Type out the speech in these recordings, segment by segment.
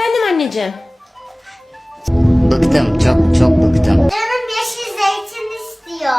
anneciğim? Bıktım çok çok bıktım. Canım yeşil zeytin istiyor.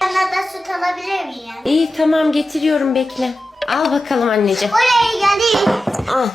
Bana da süt alabilir miyim? İyi tamam getiriyorum bekle. Al bakalım anneciğim. Oraya gelin. Al.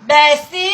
Besi!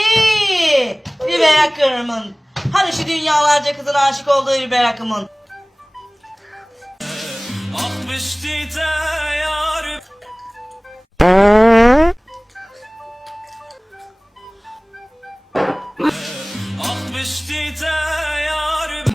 Biber akımın. Hani şu dünyalarca kızın aşık olduğu biber akımın.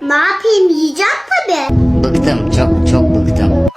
Ne yapayım yiyeceğim tabii. Bıktım çok çok bıktım.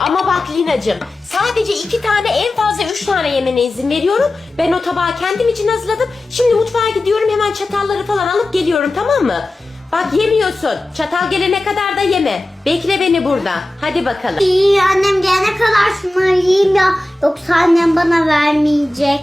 Ama bak Lina'cığım sadece iki tane en fazla üç tane yemene izin veriyorum. Ben o tabağı kendim için hazırladım. Şimdi mutfağa gidiyorum hemen çatalları falan alıp geliyorum tamam mı? Bak yemiyorsun. Çatal gelene kadar da yeme. Bekle beni burada. Hadi bakalım. İyi annem gelene kadar şunları yiyeyim ya. Yoksa annem bana vermeyecek.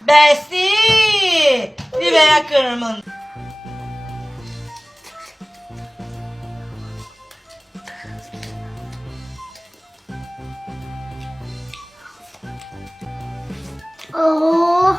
Besi! Biber akımın. Oh.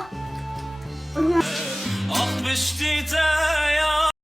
Besteht